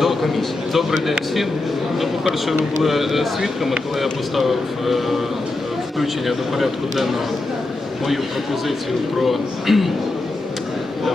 До комісії. Добрий день всім. Ну, по-перше, ви були е, свідками, коли я поставив е, включення до порядку денного мою пропозицію про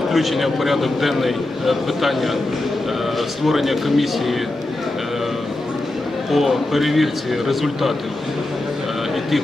включення в порядок денний е, питання створення комісії по перевірці результатів і тих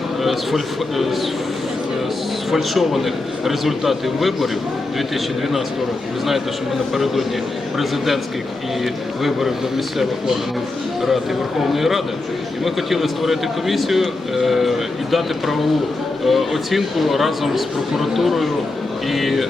сфальшованих результатів виборів 2012 року. Ви знаєте, що ми напередодні президентських і виборів до місцевих органів Ради Верховної Ради. І ми хотіли створити комісію е, і дати правову е, оцінку разом з прокуратурою і е,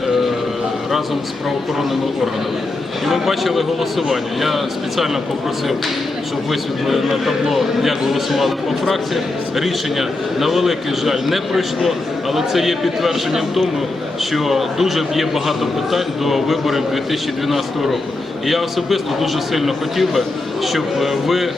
разом з правоохоронними органами. І ми бачили голосування. Я спеціально попросив, щоб висвітлили на табло, як голосували по фракціях. Рішення на великий жаль не пройшло, але це є підтвердженням тому, що дуже є багато питань до виборів 2012 року. І я особисто дуже сильно хотів би, щоб е, ви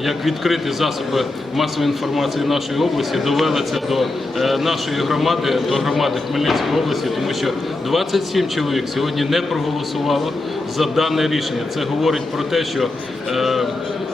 як відкриті засоби масової інформації нашої області довели це до е, нашої громади, до громади Хмельницької області, тому що 27 чоловік сьогодні не проголосувало за дане рішення. Це говорить про те, що е,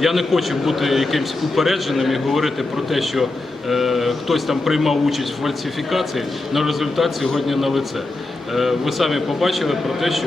я не хочу бути якимось упередженим і говорити про те, що е, хтось там приймав участь в фальсифікації, але результат сьогодні на лице. Е, Ви самі побачили про те, що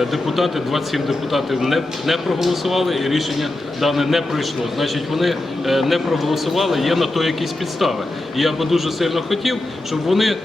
е, депутати, 27 депутатів не, не проголосували і рішення дане не пройшло. Значить, вони е, не проголосували, є на то якісь підстави. І я би дуже сильно хотів, щоб вони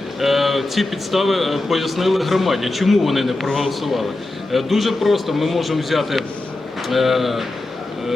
ці підстави пояснили громаді, чому вони не проголосували. Дуже просто ми можемо взяти.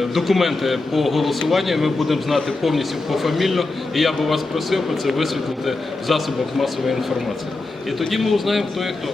Е, Документи по голосуванню ми будемо знати повністю пофамільно, і я би вас просив про це висвітлити в засобах масової інформації. І тоді ми узнаємо, хто є хто.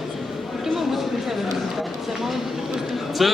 Це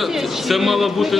Це, мало бути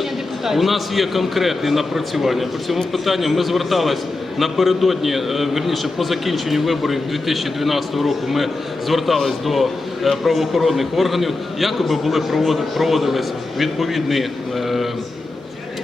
у нас є конкретні напрацювання по цьому питанню. Ми звертались напередодні, е, верніше по закінченню виборів 2012 року. Ми звертались до е, правоохоронних органів. Якоби були проводи- проводились відповідні.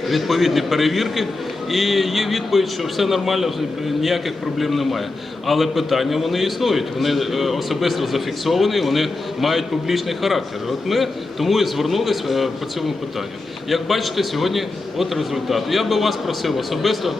Відповідні перевірки, і є відповідь, що все нормально, ніяких проблем немає. Але питання вони існують, вони е, особисто зафіксовані, вони мають публічний характер. От ми тому і звернулись е, по цьому питанню. Як бачите, сьогодні от результат. Я би вас просив особисто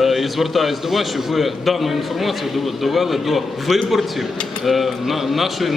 е, і звертаюсь до вас, щоб ви дану інформацію довели до виборців на- нашої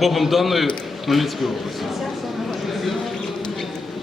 богом даної Хмельницької області.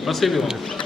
Василь Іванович.